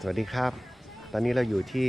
สวัสดีครับ ตอนนี้เราอยู่ที่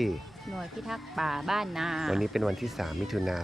หน่วยพิทักษ์ป่าบ้านนาวันนี้เป็นวันที่ 3 มิถุนา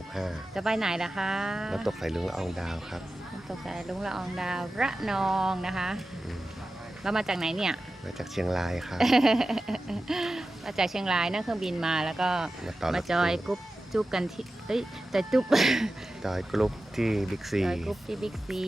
2565จะไปไหนล่ะคะน้ำตกสายลุงละอองดาวครับน้ำตกสายลุงละอองดาวระนองนะคะ อืมเรามาจากไหนเนี่ย มาจากเชียงรายครับมาจากเชียงรายนั่งเครื่องบินมาแล้วก็มาต่อรมาถจอยกรุ๊ปจุ๊บกันที่เอ้ยจอยจุ๊บจอยกรุ๊ปที่บิ๊กซีจอยกรุ๊ปที่บิ๊กซี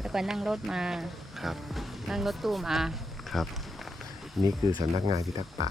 แล้วก็นั่งรถมา ครับ นั่งรถตู้มาครับ นี่คือสำนักงานพิทักษ์ป่า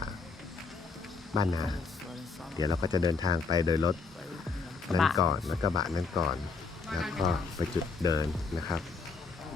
บ้านนา เดี๋ยวเราก็จะเดินทางไปโดยรถนั้นก่อนแล้วกระบะนั้นก่อน แล้วก็ไปจุดเดินนะครับ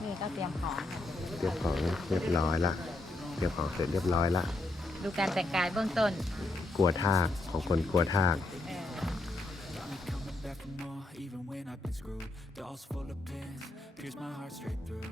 นี่ก็เตรียมของเตรียมของเรียบร้อยละเตรียมของเสร็จเรียบร้อยละดูการแต่งกายเบื้องต้น กลัวทากของคนกลัวทากเออ coming back for more, even when I've been screwed. Dolls full of pins, pierce my heart straight through.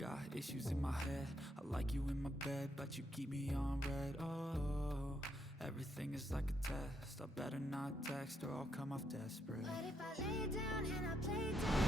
I got issues in my head. I like you in my bed, but you keep me on red. Oh, everything is like a test. I better not text or I'll come off desperate. But if I lay down and I play dead.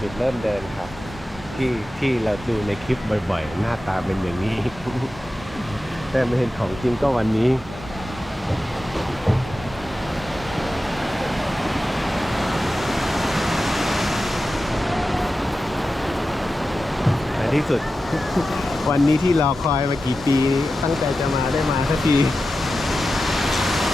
จุดเริ่มเดินครับ ที่ที่เราดูในคลิปบ่อยๆ หน้าตาเป็นอย่างนี้ แต่ไม่เห็นของจริงก็วันนี้ ที่สุด วันนี้ที่รอคอยมากี่ปี ตั้งใจจะมาได้มาสักที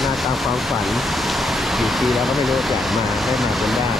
หน้าตามความฝันกี่ปีแล้วก็ไม่รู้อยากมาได้มาจนได้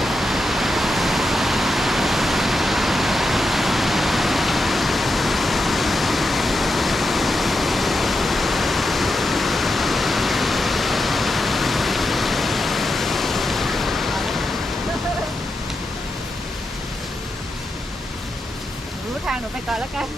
างหนูไปก่อนแล้วกัน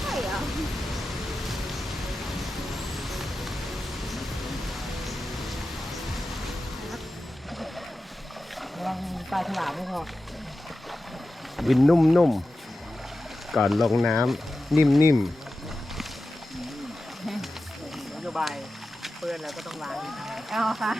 ใช่เหรอระวังปลาฉลามไม่พอวินนุ่มๆก่อนลงน้ำนิ่มนโยบายเปื้อนแล้วก็ต้องล้างเอาค่ะ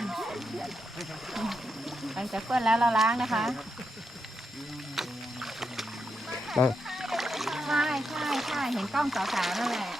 หลังจากเปื้อนแล้วเราล้างนะคะ ๆต้องใช่ใช่ใช่เห็นกล้องสาวๆนั่นแหละ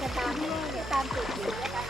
อย่าตามให้อย่าตามติดอยู่นะคะ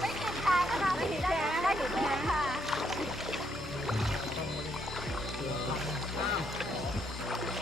ไม่ติดทางนะคะไม่ติดแรงได้อยู่แรงค่ะ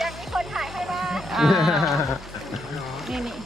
ยังมีคนถ่ายให้บ้างอ่านี่นี่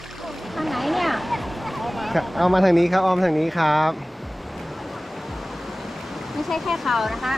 ทางไหนเนี่ย เอามาทางนี้ครับเอามาทางนี้ครับไม่ใช่แค่เขานะคะ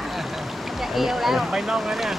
มันจะเอวแล้วไปน่องแล้วเนี่ย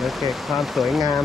โอเคความสวยงาม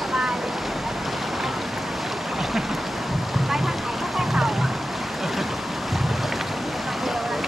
สบายเลยไปทางไหนก็แค่เขาอะมาเดียวแล้ว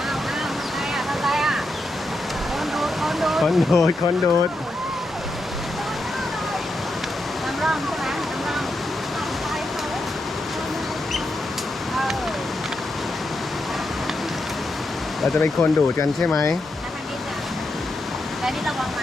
อ้าวอ้าวทำไงอะทำไรอะโอนดูโอน ดูคนโดดคนโดดน้ำร่องใช่ไหมน้ำร่องเออเราจะเป็นคนดูดกันใช่ไหมแล้วทางนี้จะแต่นี่ระวังไหม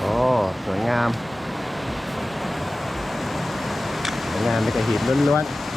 โอ้สวยงามสวยงามไปกับหินล้วนๆ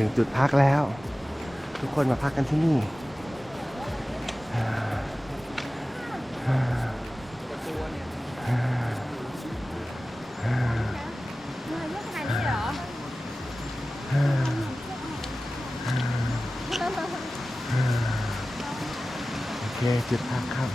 ถึงจุดพักแล้ว ทุกคนมาพักกันที่นี่เหนื่อยเยอะขนาดนี้เหรอโอเค จุดพักครับ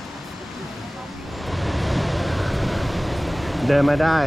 เดินมาได้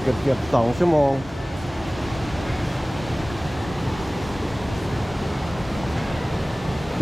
เกือบเกือบสองชั่วโมง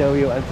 เจอวิวอัน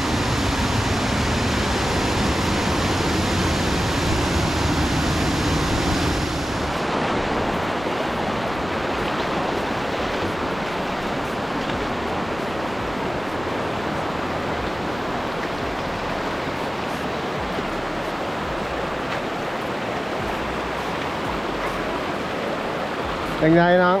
สวยงามอะ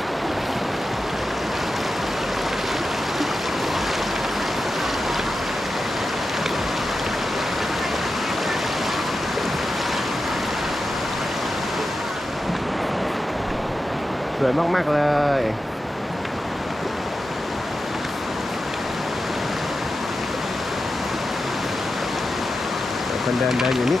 เป็นไงน้องสวยมากๆเลยคนเดินเดินอยู่นี่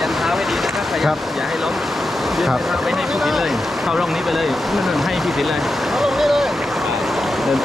ยันเท้าให้ดีนะ ครับพยายามอย่าให้ล้มยืนครับ เท้าไปให้พี่สินเลย เข้าร่องนี้ไปเลยนั่นๆให้พี่สินเลยเดินเ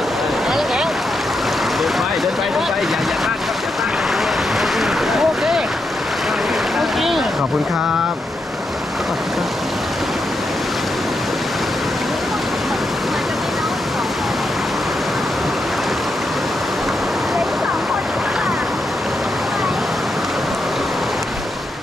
ดินไปเดินไปเดินไปอย่าอย่าต้านครับอย่าต้านขอบคุณครับ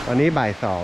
ตอนนี้บ่ายสอง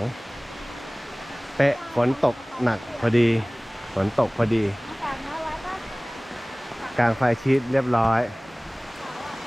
เป๊ะฝนตกหนักพอดี ฝนตกพอดี กลางไฟชีตเรียบร้อย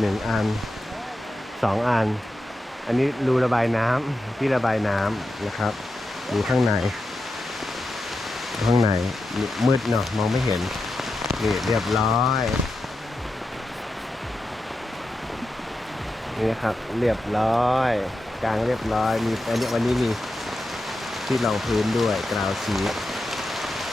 หนึ่งอันสองอัน อันนี้รูระบายน้ำที่ระบายน้ำนะครับอยู่ข้างใน ข้างในมืดเนาะมองไม่เห็น นี่เรียบร้อย นี่นะครับเรียบร้อย กลางเรียบร้อยมีอันนี้วันนี้มี ที่รองพื้นด้วยกราวชีส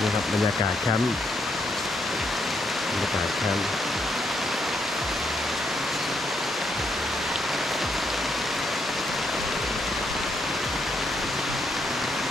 นี่ครับบรรยากาศแคมป์บรรยากาศแคมป์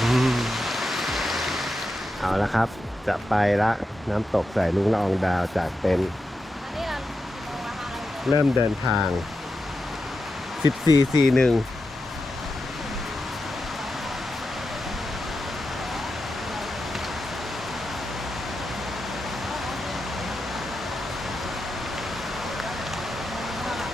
อืมเอาละครับ จะไปละน้ำตกใส่ลุงละอองดาวจากเป็นอันนี้เรากี่โมงแล้วคะเราเริ่มเดินทาง 1441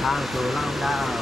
เดินทางสู่ล่องดาว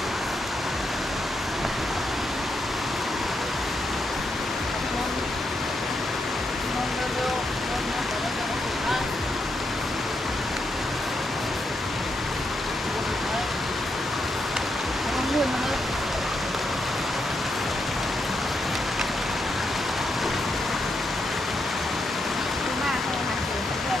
ดีมากเลยค่ะคือเพื่อน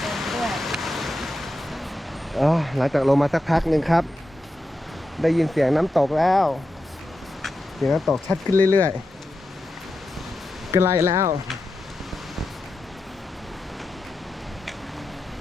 เดินด้วย อ๋อ หลังจากลงมาสักพักหนึ่งครับ ได้ยินเสียงน้ำตกแล้ว เสียงน้ำตกชัดขึ้นเรื่อยๆใกล้แล้ว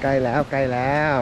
ใกล้แล้วใกล้แล้ว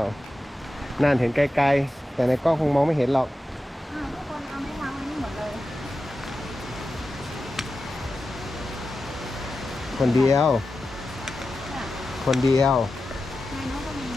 นั่นเห็นไกลๆ แต่ในกล้องคงมองไม่เห็นหรอกอ้าวทุกคนเอาไม่วางไว้นี่หมดเลย คนเดียว คนเดียวในนู้นก็มี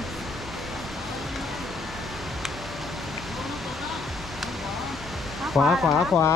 ขวาขวาขวา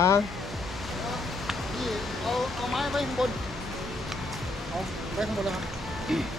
เอาเอาไม้ไว้ข้างบนเอาไว้ข้างบนแล้วครับ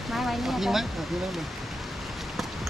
ไม้ไว้เนี่ยทิ้งไหมอะทิ้งไว้ข้างบน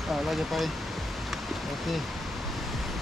อ่าเราจะไปโอเค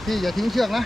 พี่อย่าทิ้งเชือกนะ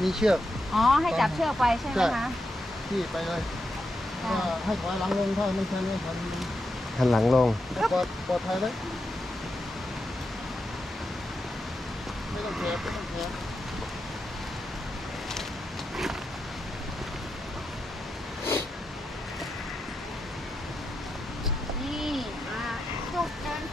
มีเชือก อ๋อให้จับเชือกไปใช่ไหมคะพี่ไปเลยถ้าให้ถอยหลังลงถ้าไม่ชันไม่ชันหันหลังลงให้ปลอดปลอดภัยเลยไม่ต้องแคบไม่ต้องแคบ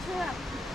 ชื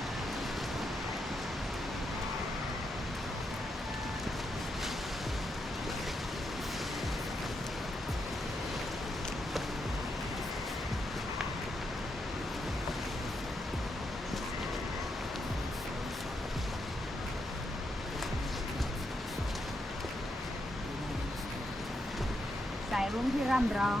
รุ้งที่ร่ำร้อง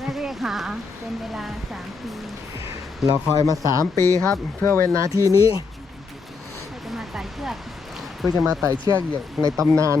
และเรียกหาเป็นเวลาสามปีเราคอยมา3ปีครับ เพื่อเว้นนาทีนี้ เพื่อจะมาไต่เชือกเพื่อจะมาไต่เชือกอย่างในตำนาน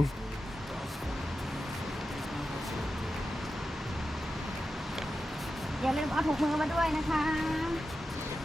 อย่าลืมเอาถุงมือมาด้วยนะคะ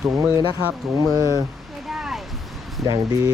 ถุงมือนะครับถุงมือช่วยได้ อย่างดี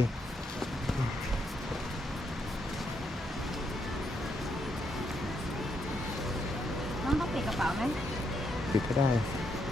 ปิดก็ได้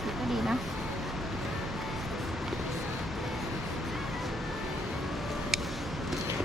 ปิดก็ดีนะ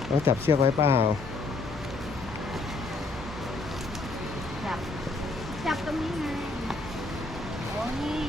ต้องจับเชือกไว้เปล่า จับ จับตรงนี้ไงโอ้นี่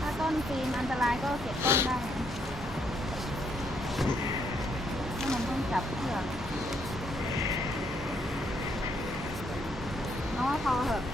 ถ้าต้นปีนอันตรายก็เก็บต้นได้ถ้ามันต้องจับเชือกน้องว่าพอเหอะ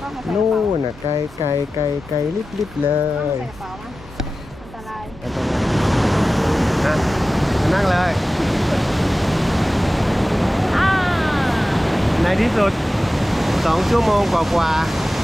ต้องมาใส่กระนู่เป๋านน่ะไกลไกลไกลไกลลิบลิบเลต้องยใส่กระเป๋ามั้ยอันตรายเอาตรงนั้นนะมานั่งเลย อ่าในที่สุด2ชั่วโมงกว่า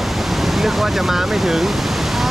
ๆนึกว่าจะมาไม่ถึงอ๋อ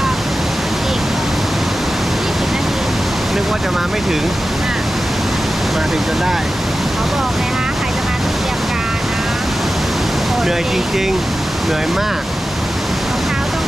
กับอีกยี่สิบนาทีนึกว่าจะมาไม่ถึง อะมาถึงจนได้ เขาบอกไงฮะใครจะมาต้องเตรียมการนะโเหนื่อยจริง ๆ เหนื่อยมากๆรองเท้าต้อง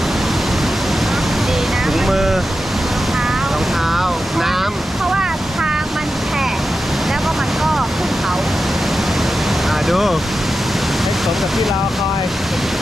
ดีนะถุงมือรองเท้ารองเท้า น้เพราะว่าทางมันแฉะแล้วก็มันก็ขึ้นเขาำอ่าดูให้สมกับที่เราคอย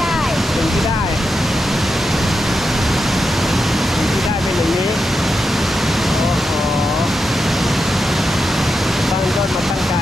ได้สิ่งที่ได้สิ่งที่ได้เป็นอย่างนี้โอ้โหตั้งต้นมาตั้งใจ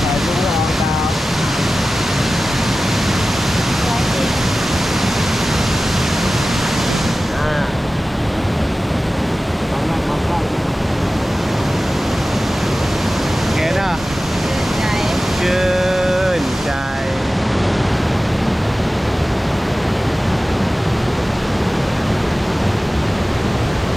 ใส่ลุงละออง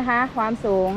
นะคะ ความสูง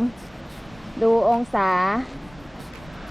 ดูองศา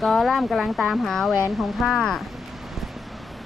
กอลัมกำลังตามหาแหวนของข้า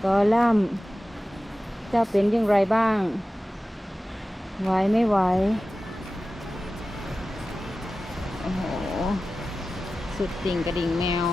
กอลัมจะเป็นอย่างไรบ้าง ไหวไม่ไหวโอ้โห สุดติ่งกระดิ่งแมว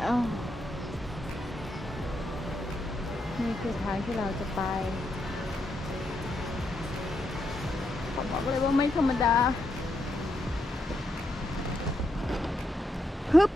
เคือทางที่เราจะไปขอบอกเลยว่าไม่ธรรมดาฮึบ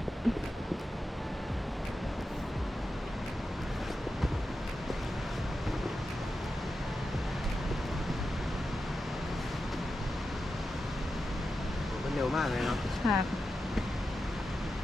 มันเร็วมากเลยเนาะค่ะ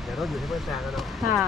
เดี๋ยวต้องอยู่ที่เพื่อนแซงแล้วเนาะค่ะ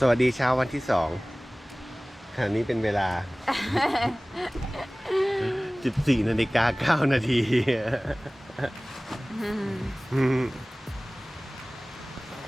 สวัสดีเช้าวันที่สองขณะนี้เป็นเวลา 14นาฬิกา9นาทีอืม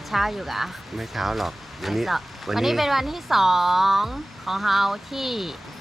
เช้าอยู่กะไม่เช้าหรอก วันนี้ วันนี้เป็นวันที่สองของเฮาที่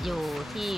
อยู่ที่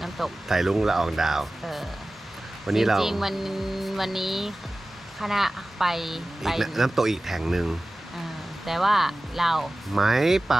น้ำตกไต่ลุงละอองดาว เออ วันนี้เราจริงๆวันวันนี้คณะไปไปอีกน้ำตกอีกแห่งหนึ่งเออ แต่ว่าเราไม่ไป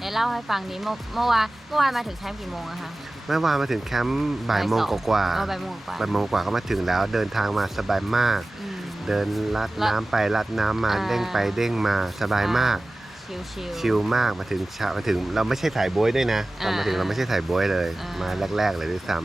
ในเล่าให้ฟังนี้เมื่อเมื่อวานเมื่อวานมาถึงแคมป์กี่โมงอะคะแม่วานมาถึงแคมป์บ่ายโมงสอกว่าเออบ่ายโมงกว่าๆบ่ายโมงกว่าก็มาถึงแล้ว เดินทางมาสบายมากอืมเดินลัดลัดน้ำไปลัดน้ำมาอ่าเด้งไปเด้งมาสบายมากชิวชิวชิลมากมาถึงเช้ามาถึงเราไม่ใช่ถ่ายโบยด้วยนะตอนมาถึงอ่าเราไม่ใช่ถ่ายโบยเลยอ่ามมาแรก ๆ เลยด้วยซ้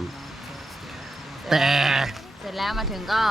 ำแต่เสร็จแล้วมาถึงก็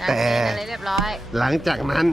จานแต่เต้นอะไรเรียบร้อย หลังจากนั้น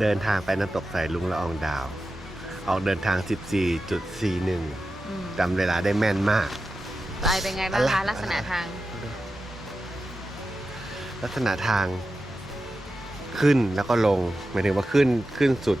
เดินทางไปน้ำตกสายลุงละอองดาว ออกเดินทาง 14.41อืมจำเวลาได้แม่นมากไปเป็นไงบ้างอะไรคะ ลักษณะทาง ลักษณะทางขึ้นแล้วก็ลงหมายถึงว่าขึ้นขึ้นสุด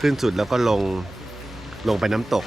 ขึ้นสุดแล้วก็ลงลงไปน้ำตก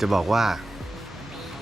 จะบอกว่า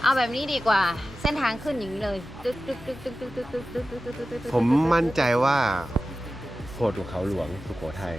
เอาแบบนี้ดีกว่า เส้นทางขึ้นอย่างนี้เลยตึ๊กตึ๊กตึ๊กตึ๊กตึ๊กตึ๊กตึ๊กตึ๊กตึ๊กตึ๊กตึ๊กตึ๊กตึ๊กผมมั่นใจว่าโหดกว่าเขาหลวงสุโขทัย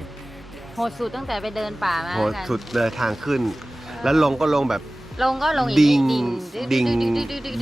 โหดสุดตั้งแต่ไปเดินป่ามาโหดกันสุดเดินทางขึ้น แล้วลงก็ลงแบบ ลงก็ลงอย่างดิ่งนี้ดิ่ง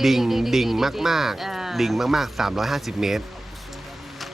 ดิ่งดิ่งมากอ่ๆ ดิ่งมาก ๆ 350 เมตร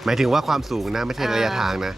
หมายถึงว่าความสูงนะ ไม่ใช่ระยะทางนะ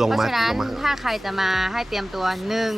ลงเพมาราะฉะนั้นลงมา ถ้าใครจะมาให้เตรียมตัวหนึ่ง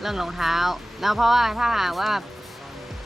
เรื่องรองเท้าเนาะเพราะว่าถ้าหากว่า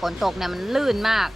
ฝนตกเนี่ยมันลื่นมาก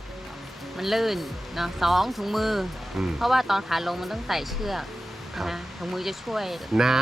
มันลื่นเนาะสองถุงมือ อืม เพราะว่าตอนขาลงมันต้องไต่เชือกครับ นะถุงมือจะช่วยน้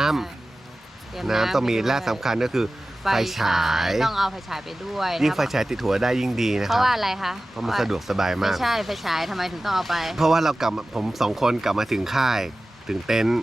ำเตรียน้ำต้องมีไปด้วยและสำคัญก็คือไฟฉาย ต้องเอาไฟฉายไปด้วยยิ่งนะไฟฉายติดหัวได้ยิ่งดีนะเพครัราะบ ว่าอะไรคะเพราะมันสะดวกสบายไม่มาก ใช่ไฟฉายทำไมถึงต้องเอาไป เพราะว่าเรากลับมาผมสองคนกลับมาถึงค่ายถึงเต็นท์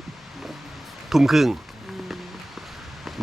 ทุ่มครึ่งอืม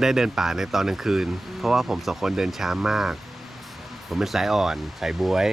ได้เดินป่าในตอนกลางคืนอืมเพราะว่าผมสองคนเดินช้ามาก ผมเป็นสายอ่อนสายบวย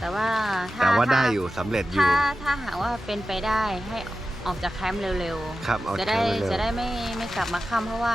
แต่ว่าถ้าแต่ว่าถ้ได้อยู่สำเร็จอยู่ ถ้าถ้าหากว่าเป็นไปได้ให้ออกจากแคมป์เร็วครับเอาๆจะได้แค่นั้นเลยจะได้ไม่ไม่กลับมาค่ำเพราะว่า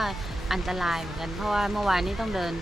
อันตรายเหมือนกัน เพราะว่าเมื่อวานนี้ต้องเดิน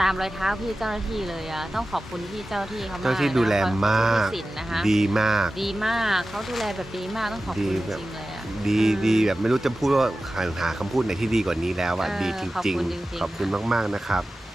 ตามรอยเท้าพี่เจ้าหน้าที่เลยอะต้องขอบคุณพี่เจ้าหน้าที่เขามากเจ้าหน้าที่ดูแลนะมากพี่สินนะคะดีมาก ดีมากเขาดูแลแบบดีมากต้องขอบคุณดีจแบบ ริงๆเลยอะ ดีอืมดีแบบไม่รู้จะพูดว่าหาหาคำพูดไหนที่ดีกว่านี้แล้วอะเออดีจขอบริงคุณจริงๆ ๆ ขอบคุณมากๆนะครับอืม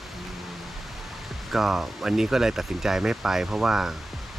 ก็วันนี้ก็เลยตัดสินใจไม่ไป เพราะว่า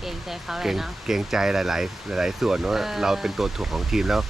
เกรงใจเขาเลเกรยงเนาะ เกรงใจหลาย ๆ หลาย ๆ ส่วนว่าเออ เราเป็นตัวถ่วงของทีมแล้ว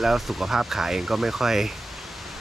แล้วสุขภาพขาเองก็ไม่ค่อย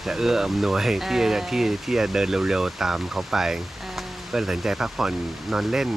จะเอื้ออำนวยที่จะที่ที่จะเดินเร็ว ๆ ตามเขาไป เออก็เลยตัดสินใจพักผ่อนนอนเล่น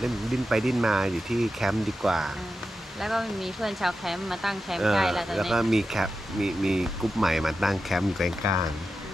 เล่นดิ้นไปดิ้นมาอยู่ที่แคมป์ดีกว่า เออแล้วก็มีเพื่อนชาวแคมป์มาตั้งแคมป์เออใกล้แล้วตอนแล้วนี้ก็มีแคปมีมีกรุ๊ปใหม่มาตั้งแคมป์อยู่กลาง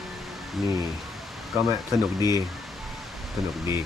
ๆนี่ ก็มาสนุกดี สนุกดี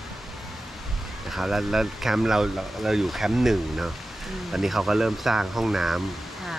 นะครับแล้วแล้วแคมป์เราเราเราอยู่แคมป์หนึ่งเนาะมตอนนี้เขาก็เริ่มสร้างห้องน้ำค่ะ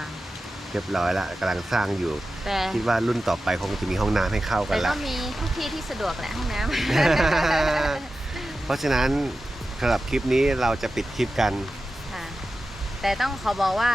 เรียบร้อยละกำลังสร้างอยู่ แต่คิดว่ารุ่นต่อไปคงจะมีห้องน้ำให้เข้ากัแต่นก็ละ มีทุกที่ที่สะดวกแหละห้องน้เพราะฉะนั้นสำหรับคลิปนี้เราจะปิดคลิปกันำค่ะ แต่ต้องขอบอกว่า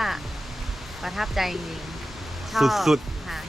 ประทับใจจริงๆชอบสุด ค่ะ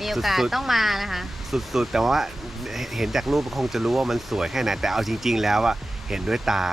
มีโอกาสสุดๆ ต้องมานะคะสุดๆ แต่ว่าเห็นจากรูปคงจะรู้ว่ามันสวยแค่ไหนแต่เอาจริง ๆ แล้วอะ เห็นด้วยตา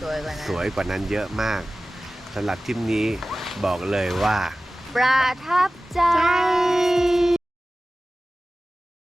สวยกว่านั้นสวยกว่านั้นเยอะมากสำหรับทริปนี้บอกเลยว่า ประทับใจ